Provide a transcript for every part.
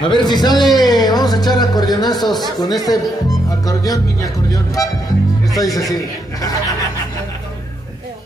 A ver si sale. Vamos a echar acordeonazos con este acordeón, mini acordeón. Esto dice así.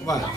Va.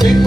Tem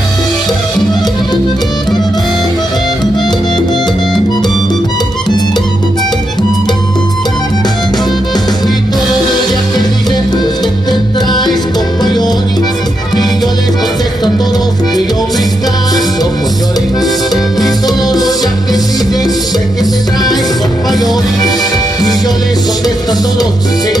contesta todo. Eh,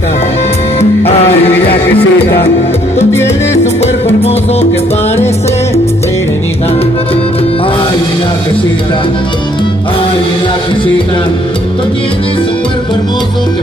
mamacita, ay viajecita, tú tienes un cuerpo hermoso que parece serenita. Ay viajecita, ay viajecita, tú tienes un cuerpo hermoso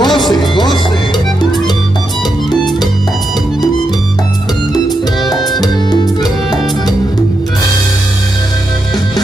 goce, goce.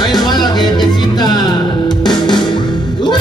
Ahí nomás la dietecita. Uy.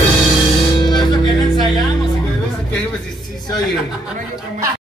Eso que no ensayamos y que de que si soy.